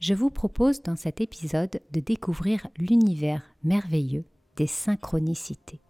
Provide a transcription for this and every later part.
je vous propose dans cet épisode de découvrir l'univers merveilleux des synchronicités.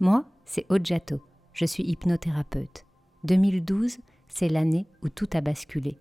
Moi, c'est Ojato, je suis hypnothérapeute. 2012, c'est l'année où tout a basculé.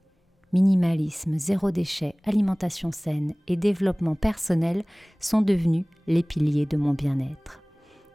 Minimalisme, zéro déchet, alimentation saine et développement personnel sont devenus les piliers de mon bien-être.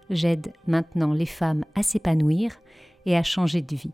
J'aide maintenant les femmes à s'épanouir et à changer de vie.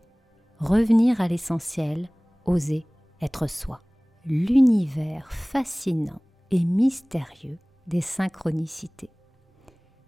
Revenir à l'essentiel, oser être soi l'univers fascinant et mystérieux des synchronicités.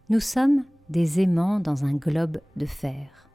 Nous sommes des aimants dans un globe de fer.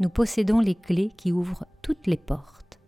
Nous possédons les clés qui ouvrent toutes les portes.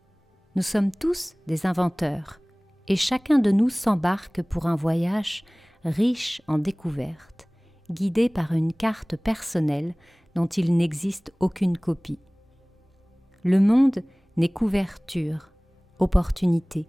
Nous sommes tous des inventeurs et chacun de nous s'embarque pour un voyage riche en découvertes, guidé par une carte personnelle dont il n'existe aucune copie. Le monde n'est qu'ouverture, opportunité,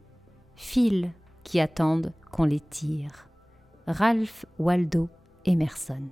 fils qui attendent qu'on les tire. Ralph Waldo Emerson.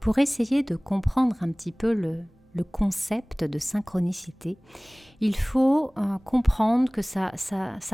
Pour essayer de comprendre un petit peu le, concept de synchronicité, il faut euh, comprendre que ça,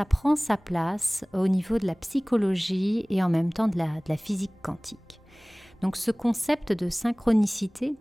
prend sa place au niveau de la psychologie et en même temps de la, physique quantique. Donc ce concept de synchronicité,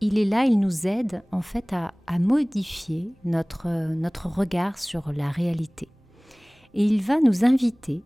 il est là, il nous aide en fait à, modifier notre, notre regard sur la réalité et il va nous inviter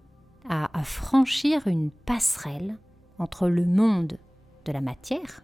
à, franchir une passerelle entre le monde de la matière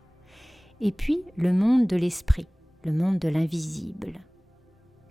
et puis le monde de l'esprit, le monde de l'invisible.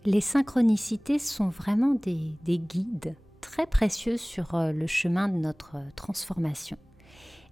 Les synchronicités sont vraiment des, guides très précieux sur euh, le chemin de notre euh, transformation.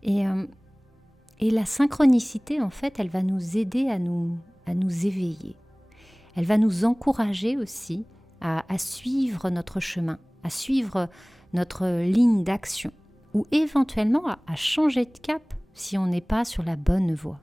Et, euh, et, la synchronicité, en fait, elle va nous aider à nous éveiller. Elle va nous encourager aussi à suivre notre chemin, à suivre notre ligne d'action ou éventuellement à, changer de cap si on n'est pas sur la bonne voie.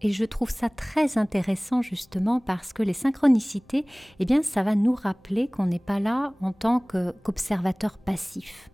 Et je trouve ça très intéressant justement parce que les synchronicités, eh bien, ça va nous rappeler qu'on n'est pas là en tant qu'observateur passif.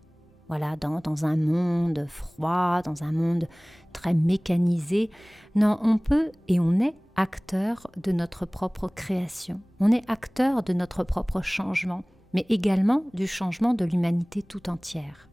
Voilà, dans, dans, un monde froid, dans un monde très mécanisé. Non, on peut et on est acteur de notre propre création. On est acteur de notre propre changement mais également du changement de l'humanité tout entière.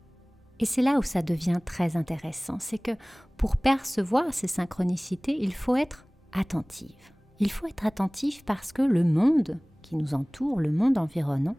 Et c'est là où ça devient très intéressant, c'est que pour percevoir ces synchronicités, il faut être attentive. Il faut être attentif parce que le monde qui nous entoure, le monde environnant,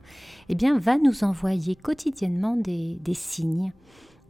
eh bien, va nous envoyer quotidiennement des, signes,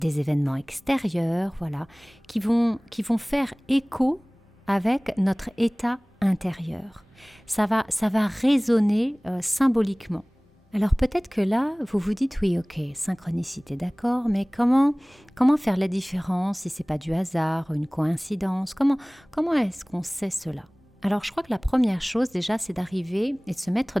des événements extérieurs, voilà, qui vont, qui vont faire écho avec notre état intérieur. Ça va, ça va résonner euh, symboliquement. Alors peut-être que là, vous vous dites oui, ok, synchronicité, d'accord, mais comment, comment faire la différence si c'est pas du hasard, une coïncidence? Comment, comment est-ce qu'on sait cela? Alors je crois que la première chose déjà, c'est d'arriver et de se mettre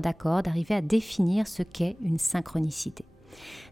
d'accord, d'arriver à définir ce qu'est une synchronicité.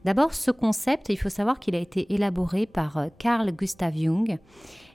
D'abord, ce concept, il faut savoir qu'il a été élaboré par euh, Carl Gustav Jung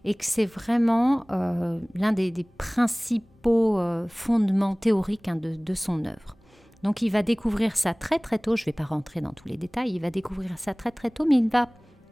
et que c'est vraiment euh, l'un des, principaux euh, fondements théoriques hein, de, de son œuvre. Donc il va découvrir ça très très tôt, je ne vais pas rentrer dans tous les détails, il va découvrir ça très très tôt, mais il, va,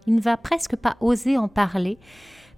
il ne va presque pas oser en parler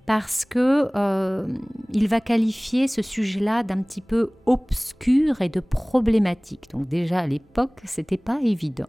parce que euh, il va qualifier ce sujet-là d'un petit peu obscur et de problématique. Donc déjà à l'époque, c'était pas évident.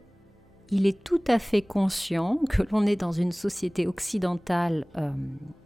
Il est tout à fait conscient que l'on est dans une société occidentale euh,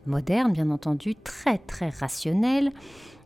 moderne, bien entendu, très très rationnelle,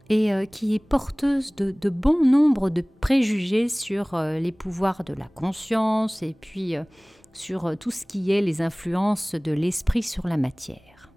et euh, qui est porteuse de, bon nombre de préjugés sur euh, les pouvoirs de la conscience et puis euh, sur tout ce qui est les influences de l'esprit sur la matière.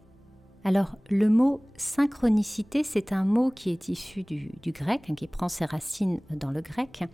Alors le mot synchronicité, c'est un mot qui est issu du, grec, hein, qui prend ses racines dans le grec.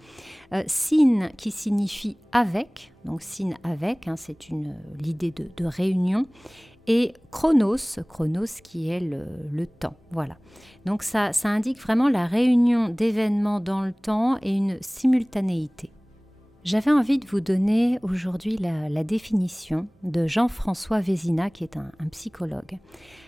syn qui signifie avec, donc syn avec, hein, c'est l'idée de réunion, et chronos, chronos qui est le, temps. Voilà. Donc ça, ça, indique vraiment la réunion d'événements dans le temps et une simultanéité. J'avais envie de vous donner aujourd'hui la, définition de Jean-François Vézina, qui est un, un psychologue.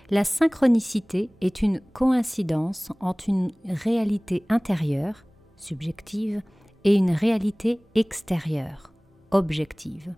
La synchronicité est une coïncidence entre une réalité intérieure, subjective, et une réalité extérieure, objective,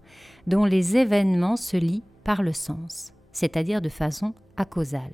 dont les événements se lient par le sens c'est-à-dire de façon acausale.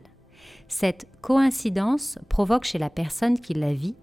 Cette coïncidence provoque chez la personne qui la vit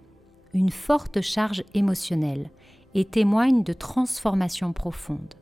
une forte charge émotionnelle et témoigne de transformations profondes.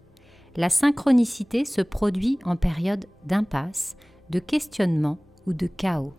La synchronicité se produit en période d'impasse, de questionnement ou de chaos.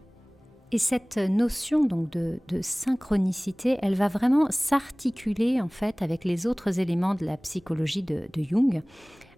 Et cette notion donc de, synchronicité, elle va vraiment s'articuler en fait avec les autres éléments de la psychologie de, Jung,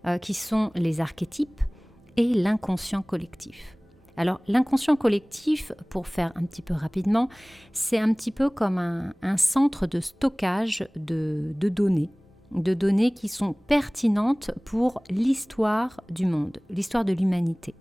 euh, qui sont les archétypes et l'inconscient collectif. Alors l'inconscient collectif, pour faire un petit peu rapidement, c'est un petit peu comme un, centre de stockage de, données, de données qui sont pertinentes pour l'histoire du monde, l'histoire de l'humanité.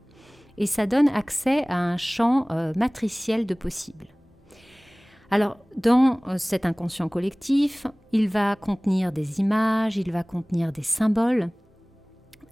Et ça donne accès à un champ euh, matriciel de possibles. Alors, dans euh, cet inconscient collectif, il va contenir des images, il va contenir des symboles,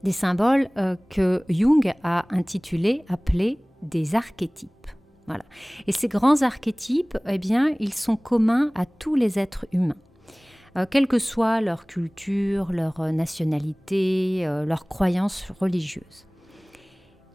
des symboles euh, que Jung a intitulés, appelés des archétypes. Voilà. Et ces grands archétypes, eh bien, ils sont communs à tous les êtres humains. Euh, quelle que soit leur culture, leur euh, nationalité, euh, leur croyance religieuse.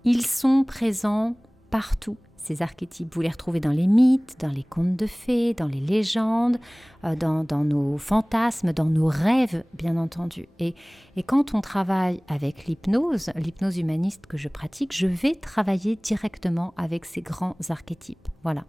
Ils sont présents partout ces archétypes. Vous les retrouvez dans les mythes, dans les contes de fées, dans les légendes, euh, dans, nos fantasmes, dans nos rêves, bien entendu. Et, et quand on travaille avec l'hypnose, l'hypnose humaniste que je pratique, je vais travailler directement avec ces grands archétypes, voilà,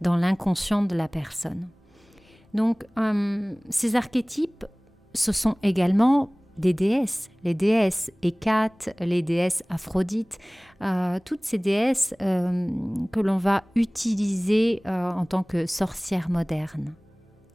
dans l'inconscient de la personne. Donc, euh, ces archétypes, ce sont également des déesses, les déesses Hécate, les déesses Aphrodite, euh, toutes ces déesses euh, que l'on va utiliser euh, en tant que sorcières modernes.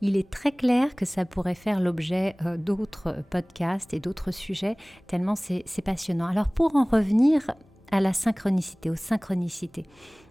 Il est très clair que ça pourrait faire l'objet d'autres podcasts et d'autres sujets, tellement c'est passionnant. Alors pour en revenir à la synchronicité, aux synchronicités.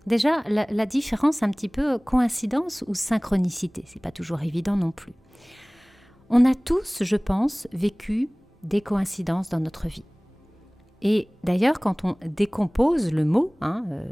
Déjà, la, la différence un petit peu coïncidence ou synchronicité, c'est pas toujours évident non plus. On a tous, je pense, vécu des coïncidences dans notre vie. Et d'ailleurs, quand on décompose le mot, hein, euh,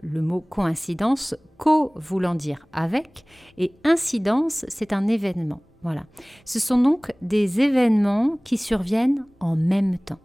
le mot coïncidence, co voulant dire avec, et incidence, c'est un événement. Voilà. Ce sont donc des événements qui surviennent en même temps.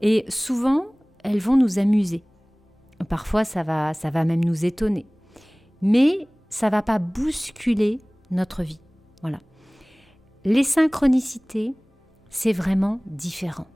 Et souvent, elles vont nous amuser. Parfois, ça va, ça va même nous étonner. Mais ça va pas bousculer notre vie. Voilà. Les synchronicités, c'est vraiment différent.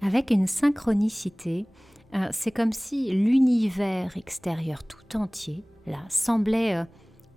Avec une synchronicité, euh, c'est comme si l'univers extérieur tout entier semblait euh,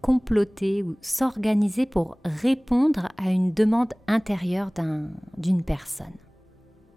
comploter ou s'organiser pour répondre à une demande intérieure d'une personne.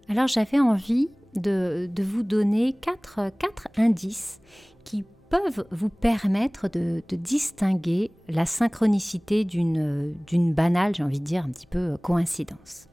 Alors j'avais envie de, vous donner quatre, indices qui peuvent vous permettre de, de distinguer la synchronicité d'une banale, j'ai envie de dire, un petit peu coïncidence.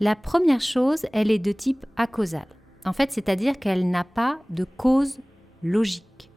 La première chose, elle est de type acausal. En fait, c'est-à-dire qu'elle n'a pas de cause logique.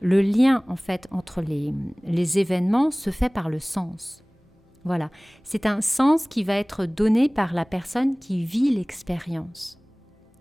Le lien, en fait, entre les, événements se fait par le sens. Voilà. C'est un sens qui va être donné par la personne qui vit l'expérience,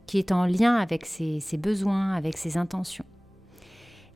qui est en lien avec ses besoins, avec ses intentions.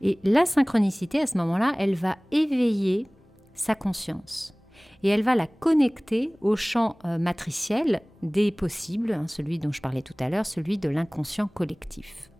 Et la synchronicité, à ce moment-là, elle va éveiller sa conscience et elle va la connecter au champ euh, matriciel des possibles, hein, celui dont je parlais tout à l'heure, celui de l'inconscient collectif.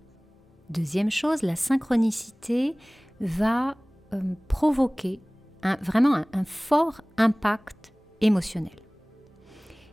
Deuxième chose, la synchronicité va euh, provoquer vraiment un, fort impact émotionnel.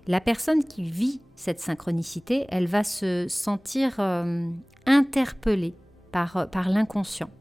La personne qui vit cette synchronicité, elle va se sentir euh, interpellée par, par l'inconscient,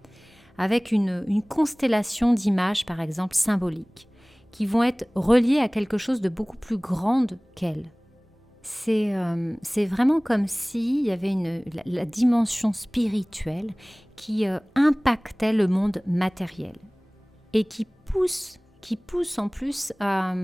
avec une constellation d'images, par exemple, symboliques qui vont être reliées à quelque chose de beaucoup plus grande qu'elle. C'est euh, vraiment comme s'il y avait une, la, dimension spirituelle qui euh, impactait le monde matériel et qui pousse, qui pousse en plus à,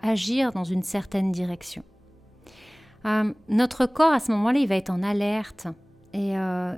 agir dans une certaine direction. Euh, notre corps, à ce moment-là, il va être en alerte et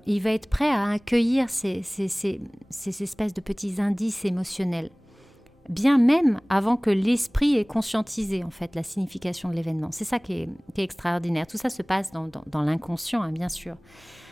il va être prêt à accueillir ces, ces, ces, ces espèces de petits indices émotionnels bien même avant que l'esprit ait conscientisé en fait la signification de l'événement. C'est ça qui est, extraordinaire. Tout ça se passe dans, l'inconscient, hein, bien sûr.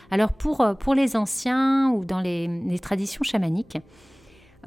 Alors pour, euh, pour les anciens ou dans les, traditions chamaniques,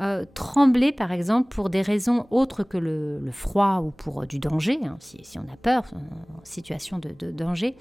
euh, trembler par exemple pour des raisons autres que le, froid ou pour euh, du danger, hein, si, on a peur, en situation de, de danger,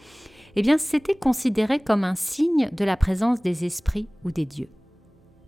eh bien c'était considéré comme un signe de la présence des esprits ou des dieux.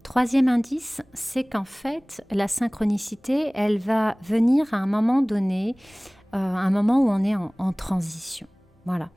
Troisième indice, c'est qu'en fait, la synchronicité, elle va venir à un moment donné, euh, un moment où on est en, transition. Voilà.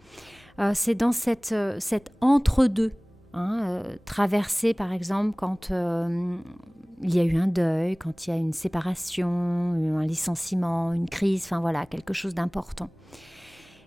Euh, c'est dans cette, euh, cet entre-deux. Hein, traversé par exemple quand il y a eu un deuil, quand il y a une séparation, un licenciement, une crise, enfin voilà, quelque chose d'important.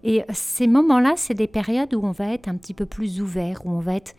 Et ces moments-là, c'est des périodes où on va être un petit peu plus ouvert, où on va être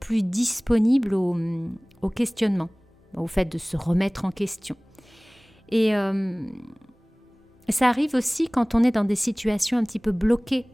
plus disponible au, au questionnement, au fait de se remettre en question. Et euh, ça arrive aussi quand on est dans des situations un petit peu bloquées,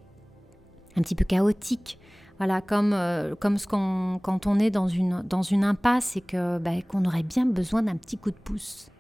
un petit peu chaotiques. Voilà, comme, euh, comme quand on est dans une, dans une impasse et que, bah, qu'on aurait bien besoin d'un petit coup de pouce.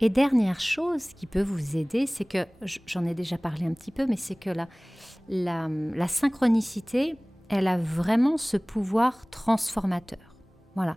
Et dernière chose qui peut vous aider, c'est que, j'en ai déjà parlé un petit peu, mais c'est que la, la synchronicité, elle a vraiment ce pouvoir transformateur. Voilà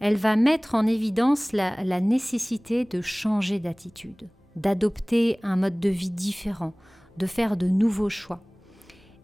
elle va mettre en évidence la, nécessité de changer d'attitude, d'adopter un mode de vie différent, de faire de nouveaux choix.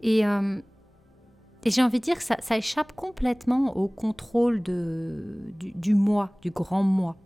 Et, euh, j'ai envie de dire que ça, échappe complètement au contrôle du, moi, du grand moi.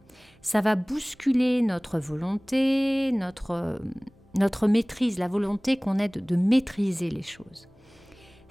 Ça va bousculer notre volonté, notre, notre maîtrise, la volonté qu'on ait de maîtriser les choses.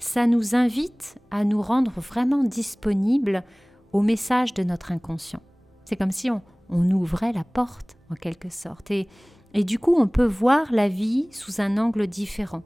Ça nous invite à nous rendre vraiment disponibles au message de notre inconscient. C'est comme si on, ouvrait la porte en quelque sorte. Et, du coup, on peut voir la vie sous un angle différent.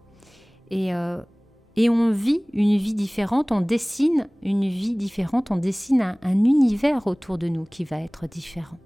Et, euh, et on vit une vie différente, on dessine une vie différente, on dessine un, univers autour de nous qui va être différent.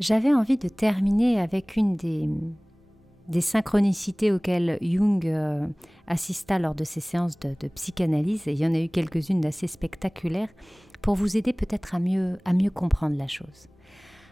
J'avais envie de terminer avec une des, des synchronicités auxquelles Jung euh, assista lors de ses séances de, psychanalyse, et il y en a eu quelques-unes d'assez spectaculaires, pour vous aider peut-être à mieux, à mieux comprendre la chose.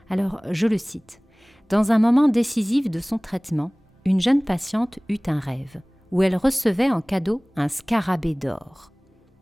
Alors, je le cite. Dans un moment décisif de son traitement, une jeune patiente eut un rêve où elle recevait en cadeau un scarabée d'or.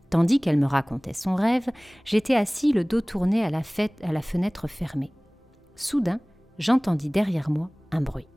Tandis qu'elle me racontait son rêve, j'étais assis le dos tourné à la fenêtre fermée. Soudain, j'entendis derrière moi un bruit,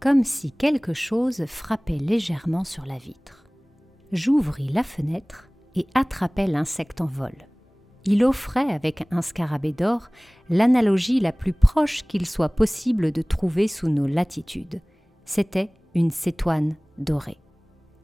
comme si quelque chose frappait légèrement sur la vitre. J'ouvris la fenêtre et attrapai l'insecte en vol il offrait avec un scarabée d'or l'analogie la plus proche qu'il soit possible de trouver sous nos latitudes. C'était une cétoine dorée.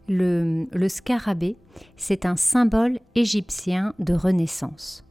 Le, scarabée, c'est un symbole égyptien de renaissance.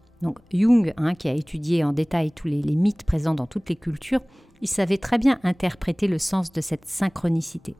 Jung, hein, qui a étudié en détail tous les mythes présents dans toutes les cultures, il savait très bien interpréter le sens de cette synchronicité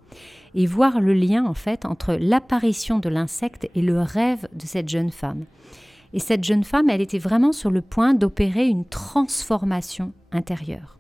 et voir le lien en fait entre l'apparition de l'insecte et le rêve de cette jeune femme. Et cette jeune femme, elle était vraiment sur le point d'opérer une transformation intérieure.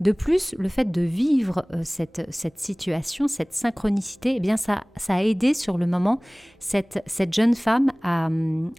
De plus, le fait de vivre euh, cette, cette, situation, cette synchronicité, eh bien ça, ça, a aidé sur le moment cette, cette jeune femme à,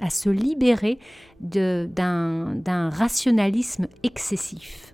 à se libérer d'un rationalisme excessif.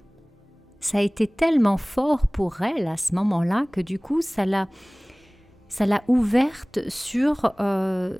Ça a été tellement fort pour elle à ce moment-là que du coup, ça l'a ça l'a ouverte sur euh,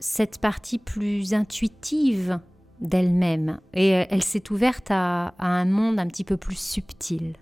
cette partie plus intuitive d'elle-même et elle s'est ouverte à, un monde un petit peu plus subtil.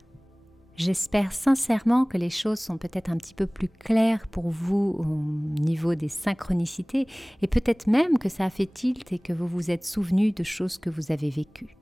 J'espère sincèrement que les choses sont peut-être un petit peu plus claires pour vous au niveau des synchronicités et peut-être même que ça a fait tilt et que vous vous êtes souvenu de choses que vous avez vécues.